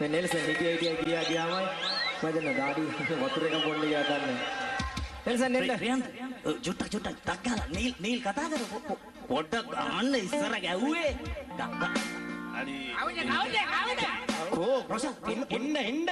මේ නෙල්සන් හිටිය හිටිය ගියා ගියාමයි. මම දැන් දාඩි වතුර එක පොන්න ගියා තන්නේ නෙල්සන් නෙල්ල. ප්‍රියන්ත චුට්ටක් චුට්ටක් ටක් ගාලා නීල් නීල් කතා කර පොඩ්ඩක් අන්න ඉස්සර ගැව්වේ ඕ ප්‍රසත් එන්න එන්න.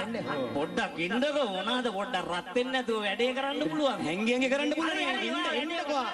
එන්න පොඩ්ඩක් ඉන්නකෝ. මොනවාද පොඩ්ඩක් රත් වෙන්නේ නැතුව වැඩේ කරන්න පුළුවන්? හැංගියන්ගේ කරන්න පුළුවන්? එන්න එන්නකෝ.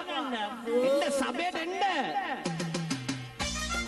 එන්න සබේට එන්න.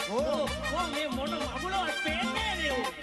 ඕ ඕ මේ මොන මගුලවත් පේන්නේ නෑ මේ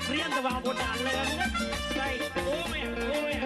ප්‍රියන්ත වා පොඩ්ඩක් අල්ලගන්න රයිට් ඕමය ඕමය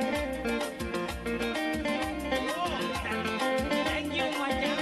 Thank you, මචං.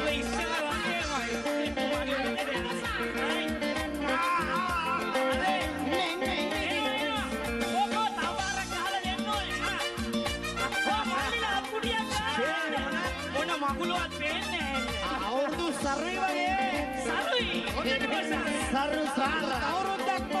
ඔය ඉස්සර වගේ මයි. මොන මගුලවත් පේන්නේ නැහැ. අවුරුදු සරුයි වගේ සරුයි. ඔන්නට පස්සා. සරු සාර අවුරුද්දක්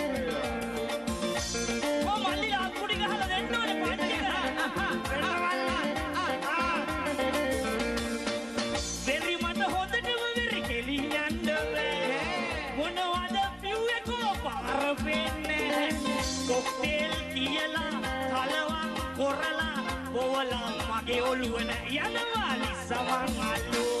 කොරලා බොවලා මගේ ඔළුව නෑ යනවා ලිස්සවන් අල්ලෝ.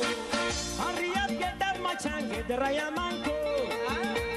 හරියක් ගෙඩක් මචං ගෙදර යමන්කෝ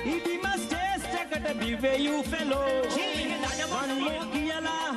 ඉබිම ස්ටේස් එකට බිවේ යූ ෆෙලෝ මන්මෝ කියලා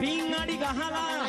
පින් අඩි ගහලා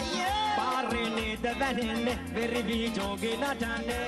පාරේ නේද වැනෙන්නේ වෙරි බීජෝගේ නටන්නේ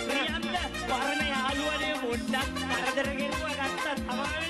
ප්‍රියන්ත පරණ යාළුවනේ පොඩ්ඩක් කරදර ගෙරුවා ගත්තා තමා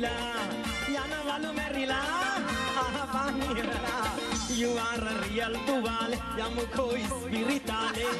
ගෙඩි පැලිලා යනවලු මැරිලා අහපන් ඉවරලා you are a real තුවාල යමුකෝ ඉස්පිරිතාලේ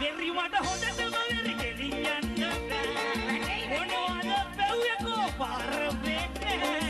වෙරි මට හොඳටම වෙරි ගෙලින් යන්න බෑ මොනවද පැව්වකෝ පාර පෙන්නේ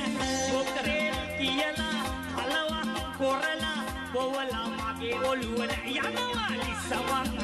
ඔක්තරේ කියලා හලවක් කොරලා බොවලා මගේ ඔළුව නෑ යනවා ලිස්සවන්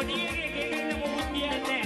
ඔබ බොඩි එකේ ඉන්න මොකුත් කියන්නේ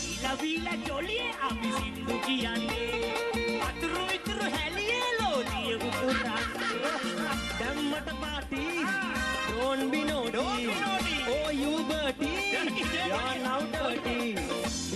ඊලා වීලා ජොලියේ අපි සින්දු කියන්නේ අතුරු ඉතුරු හැලියේ ලෝදිය උකුරන්නේ දැම්මට පාටි ඩෝන් බිනෝඩි ඕ යූබටි යා නව්ටටි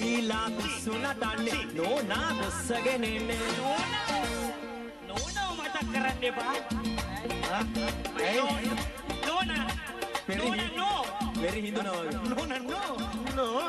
ඊලා පිස්සු නටන්නේ නෝනා ගොස්සගෙන එන්නේ නෝනා නෝනා මතක් කරන්න එපා නෝනා නෝනා නෝ වෙරි හිඳුනවා නෝනා නෝ නෝ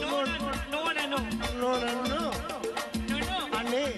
නෝනා නෝනා නෝ නෝනා නෝ නෝ අනේ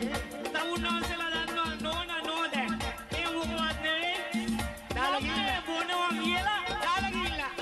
තවුන්නාන්සලා දන්නවා නෝන නෝද ඒ මොකවත් නෙවෙයි දාලා ගිහිල්ලා බොනවා කියලා දාලා ගිහිල්ලා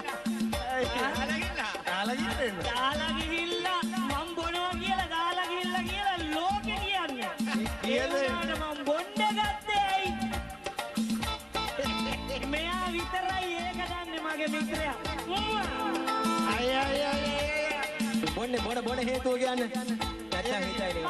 තාලා ගිහින් දාලා ගිහිල්ලා බොන බොන හේතුව කියන්න නැත්තම් හිතයි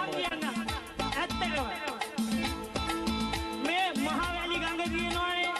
ඇත්තටම. මේ මහවැලි ගඟ තියෙනවානේ.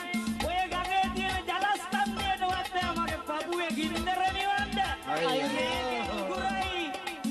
ඔය ගඟේ තියෙන ජලස්තන්ධයටවත් බෑ මගේ පපුවේ ගින්දර නිවන්න අයියෝ. මේකේ උගුරයි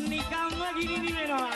නිකම්ම ගිනිදි වෙනවා.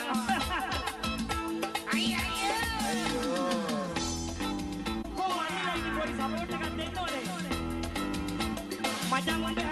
මචං උඹ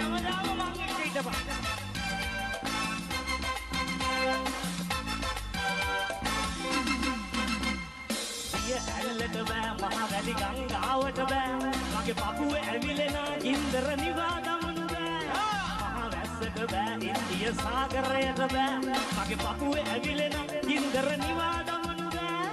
පපුුව ඇවිලෙන ඉන්දර නිවා දමනු බෑ මහ වැස්සට බෑ ඉන්දිය සාගරයට බෑ මගේ පපුුව ඇවිලෙන ඉන්දර නිවා දමනු බෑ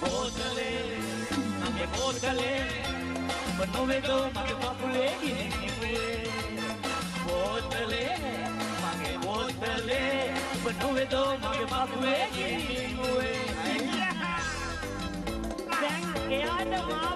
බෝතලේ මගේ බෝතලේ ඔබ නොවෙගෝ මගේ පපුලේ ගිනිනිපුේ බෝතලේ මගේ බෝතලේ ඔබ නොවේදෝ මගේ පපුවේ ගිනිමුවේ දැන් එයාට මාව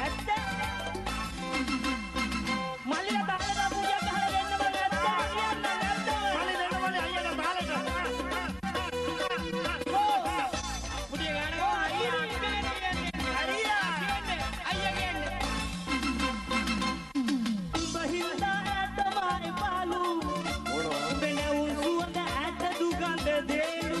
දුගඳ දේලු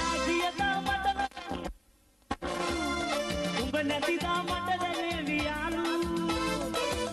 ආගියතා මට උඹ නැතිදා මට දැනේ වියාලු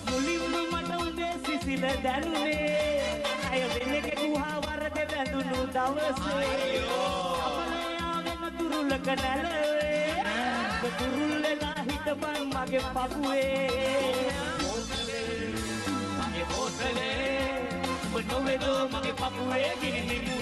මුලින්ම මට උඹේ සිසිල දැනුනේ අය වෙන කෙකුහා වරද බැඳුණු දවසේ අපලයාගෙන තුරුලක නැලවේ ඔබ තුරුල්ලලා හිටපන් මගේ පපුවේ මගේ බෝතලේ ඔබ නොවේදෝ මගේ පපුවේ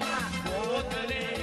ගිනිමුවේ. බෝතලේ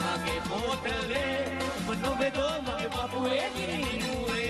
මගේ බෝතලේ ඔබ නොවේදෝ මගේ පපුවේ ගිනිමුවේ. කෝ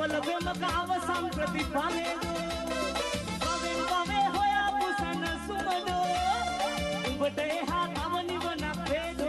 කපල වෙමක අවසන් ප්‍රතිඵලේද පවෙන් පවේ හොයාපු සැනසුමද උඹට එහා තව නිවනක් වේද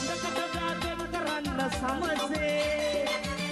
ළඟකට ගාතෙන් කරන්න සමසේ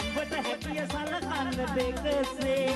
උඹට හැකිය සලකන්න දෙකසේ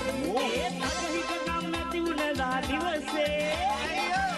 ඒත් අගහික නම් නැති වුණලා නිවසේ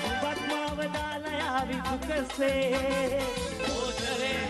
උඹත් මාව දාලා යාවි දුකසේ බෝතලේ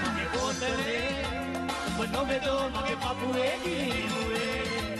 මගේ බෝතලේ ඔබ නොවේදෝ මගේ පපුවේ ගිනිමුවේ.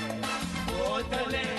බෝතලේ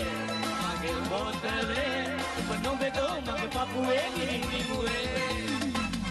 මගේ බෝතලේ ඔබ නොවේදෝ මගේ පපුවේ ගිනිමුවේ.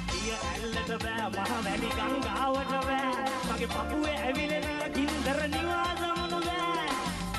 දිය ඇල්ලට බෑ මහ වැඩි ගංගාවට බෑ මගේ පපුවේ ඇවිලෙන ගින්දර නිවාසමනු බෑ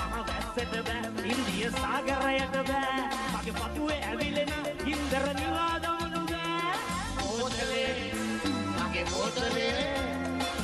මහ වැස්සට බෑ ඉන්දිය සාගරයට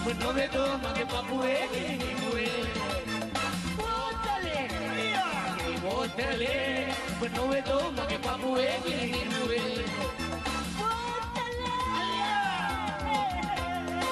ඔබ නොවේදෝ මගේ පපුවේ ගිනිමුවේ. පෝතලේ මගේ බෝතලේ ඔබ නොවේදෝ මගේ පපුවේ ගිනිමුවේ.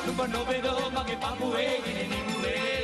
නුඹ නොවේදෝ මගේ පපුවේ ගිනිමුවේ.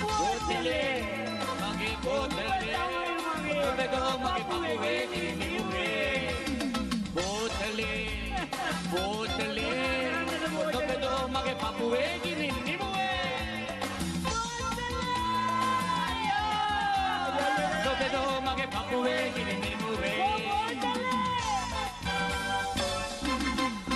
බෝතලේ මගේ බෝතලේ නොවේදෝ මගේ පපුවේ ගිනිමුවේ. මගේ පපුවේ ගිනිමුවේ.